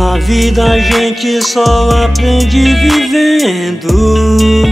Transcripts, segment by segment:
Na vida a gente só aprende vivendo,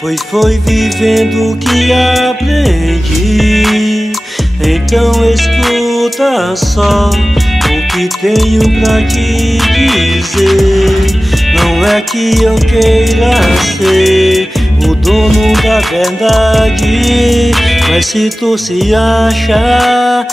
pois foi vivendo que aprendi. Então escuta só o que tenho pra te dizer. Não é que eu queira ser o dono da verdade, mas se tu se acha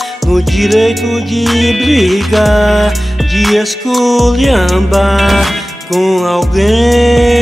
direito de brigar de esculhambar com alguém.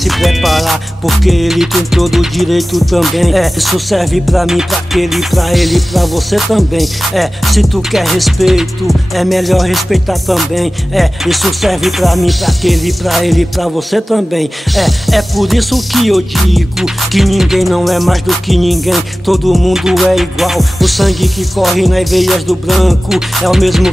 Se preparar, porque ele tem todo o direito também. É, isso serve pra mim, pra aquele, pra ele, pra você também. É, se tu quer respeito, é melhor respeitar também. É, isso serve pra mim, pra aquele, pra ele, pra você também. É, é por isso que eu digo que ninguém não é mais do que ninguém. Todo mundo é igual. O sangue que corre nas veias do branco é o mesmo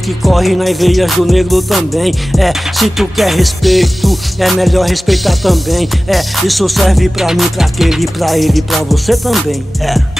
que corre nas veias do negro também. É, se tu quer respeito, é melhor respeitar também. É, isso serve pra mim, pra aquele, pra ele, pra você também. É.